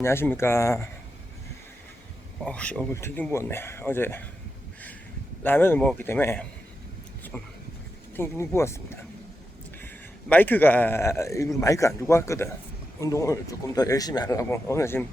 안녕하십니까. 어씨 얼굴 팅팅 부었네. 어제 라면을 먹었기 때문에 좀 팅팅 부었습니다. 마이크가 일부러 마이크 안 두고 왔거든. 운동을 조금 더 열심히 하려고 오늘 지금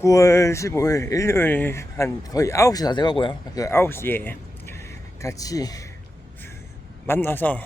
9월 15일 일요일 한 거의 9시 다 돼가고요. 그 9시에 같이 만나서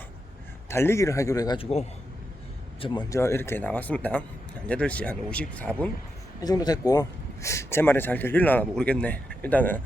달리기를 하기로 해가지고 저 먼저 이렇게 나왔습니다. 한 8시 한 54분? 이 정도 됐고, 제 말이 잘 들릴라나 모르겠네. 일단은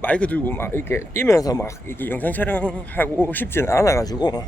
마이크 들고 막 이렇게 뛰면서 막 이렇게 영상 촬영하고 싶지는 않아가지고,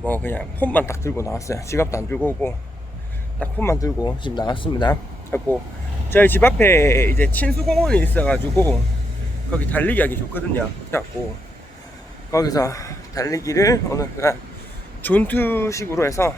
뭐 그냥 폰만 딱 들고 나왔어요. 지갑도 안 들고 오고, 딱 폰만 들고 지금 나왔습니다. 그래고 저희 집 앞에 이제 친수공원이 있어가지고, 거기 달리기 하기 좋거든요. 그래갖고, 거기서 달리기를 오늘 그냥 존투식으로 해서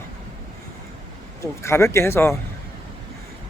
좀 가볍게 해서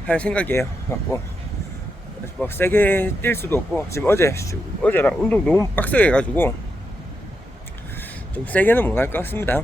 할 생각이에요. 갖고 뭐 세게 뛸 수도 없고 지금 어제 어제랑 운동 너무 빡세게 해가지고 좀 세게는 못 할 것 같습니다.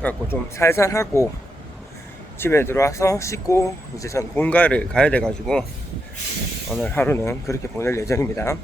갖고 좀 살살 하고 집에 들어와서 씻고 이제 전 본가를 가야 돼가지고 오늘 하루는 그렇게 보낼 예정입니다.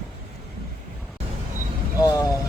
어,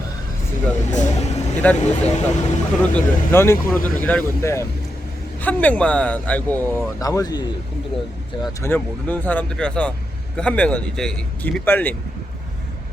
지금 이제 기다리고 있어요. 크루들을 러닝 크루들을 기다리고 있는데 한 명만 알고 나머지 분들은 제가 전혀 모르는 사람들이라서 그 한 명은 이제 김이빨림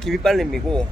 김이빨림이고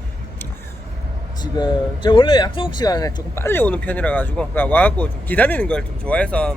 지금 제가 원래 약속 시간에 조금 빨리 오는 편이라 가지고 그러니까 와갖고 좀 기다리는 걸 좀 좋아해서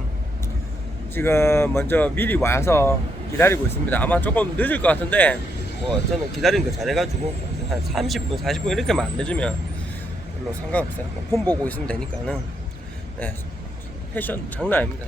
지금 먼저 미리 와서 기다리고 있습니다. 아마 조금 늦을 것 같은데 뭐 저는 기다리는 거 잘해가지고 한 30분, 40분 이렇게만 안 늦으면 별로 상관없어요. 뭐폰 보고 있으면 되니까는 네, 패션 장난 아닙니다.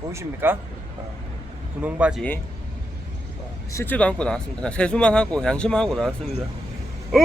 보이십니까? 어, 분홍 바지 어, 씻지도 않고 나왔습니다. 세수만 하고 양심만 하고 나왔습니다. 어,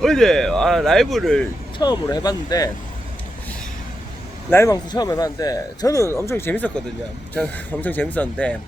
어제 아, 라이브를 처음으로 해봤는데 라이브 방송 처음 해봤는데 저는 엄청 재밌었거든요. 저는 엄청 재밌었는데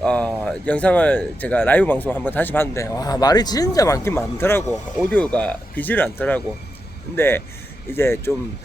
어, 영상을 제가 라이브 방송 한번 다시 봤는데 와 말이 진짜 많긴 많더라고 오디오가 비지를 않더라고 근데 이제 좀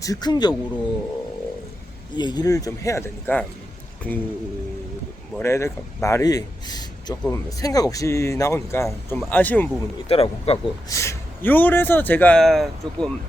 즉흥적으로 얘기를 좀 해야 되니까 그 뭐라 해야 될까 말이 조금 생각 없이 나오니까 좀 아쉬운 부분이 있더라고 그래갖고 요래서 제가 조금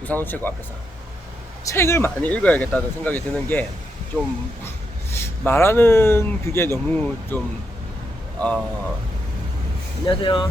부산호 책고 앞에서 책을 많이 읽어야겠다는 생각이 드는 게 좀 말하는 그게 너무 좀 어, 안녕하세요.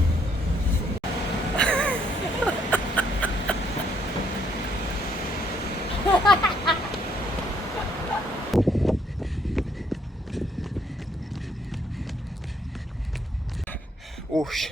오씨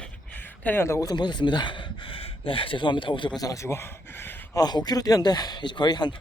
태닝한다고 옷 좀 벗었습니다. 네 죄송합니다 옷을 벗어가지고 아 5km 뛰었는데 이제 거의 한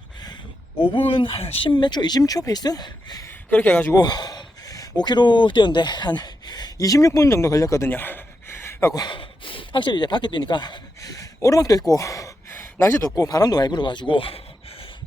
5분 한 10몇 초 20초 페이스 그렇게 해가지고 5km 뛰었는데 한 26분 정도 걸렸거든요. 그래갖고 확실히 이제 밖에 뛰니까 오르막도 있고 날씨도 덥고 바람도 많이 불어가지고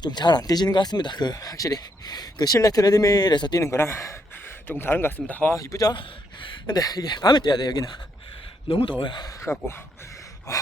좀 잘 안 뛰지는 것 같습니다. 그 확실히 그 실내 트레드밀에서 뛰는 거랑 조금 다른 것 같습니다. 와 이쁘죠? 근데 이게 밤에 뛰어야 돼 여기는 너무 더워요. 그래갖고 와,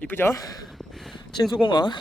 이쁘죠? 친수공원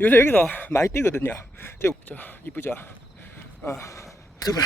요새 여기서 많이 뛰거든요. 저, 저 이쁘죠? 어, 더불어.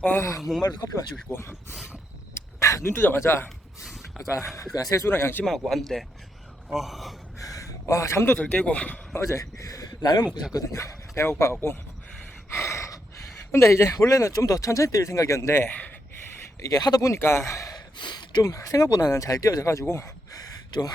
와 목마르서 커피 마시고 있고 눈 뜨자마자 아까 그냥 세수랑 양심하고 왔는데 어, 와 잠도 덜 깨고 어제 라면 먹고 잤거든요. 배가 고파갖고 근데 이제 원래는 좀 더 천천히 뛸 생각이었는데 이게 하다 보니까 좀 생각보다는 잘 뛰어져가지고 좀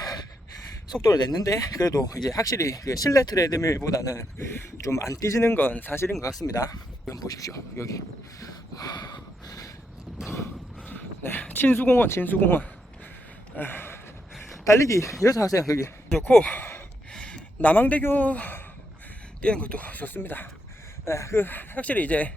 속도를 냈는데 그래도 이제 확실히 그 실내 트레드밀보다는 좀 안 뛰지는 건 사실인 것 같습니다. 한번 보십시오 여기. 네, 친수공원, 친수공원. 아, 달리기 이어서 하세요 여기. 좋고 남항대교 뛰는 것도 좋습니다. 네, 그 확실히 이제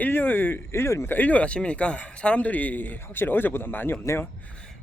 일요일 일요일입니까? 일요일 아침이니까 사람들이 확실히 어제보다 많이 없네요.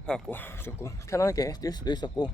그래갖고 조금 편하게 뛸 수도 있었고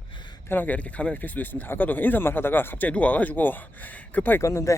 편하게 이렇게 카메라 켤 수도 있습니다. 아까도 인사만 하다가 갑자기 누가 와가지고 급하게 껐는데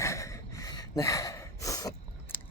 네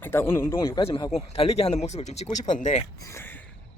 일단 오늘 운동은 여기까지만 하고 달리기 하는 모습을 좀 찍고 싶었는데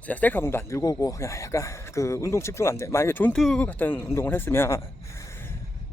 제가 셀카봉도 안 들고 오고 그냥 약간 그 운동 집중 안 돼. 만약에 존투 같은 운동을 했으면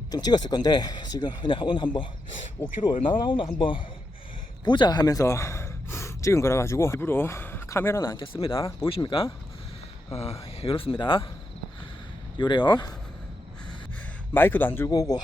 좀 찍었을 건데 지금 그냥 오늘 한번 5km 얼마나 나오나 한번 보자 하면서 찍은 거라 가지고 일부러 카메라는 안 켰습니다. 보이십니까? 어, 이렇습니다. 요래요. 마이크도 안 들고 오고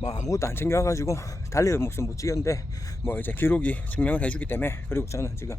뭐 아무것도 안 챙겨와가지고 달리는 모습 못 찍었는데 뭐 이제 기록이 증명을 해주기 때문에 그리고 저는 지금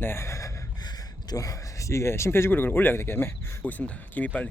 네 좀 이게 심폐지구력을 올려야 되기 때문에 보고 있습니다. 김이 빨리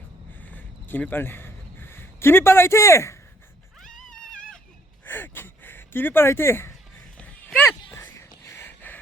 김이 빨리 김이 빨 화이팅! 김이 빨 화이팅! 끝!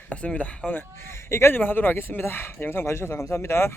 맞습니다. 오늘 여기까지만 하도록 하겠습니다. 영상 봐주셔서 감사합니다.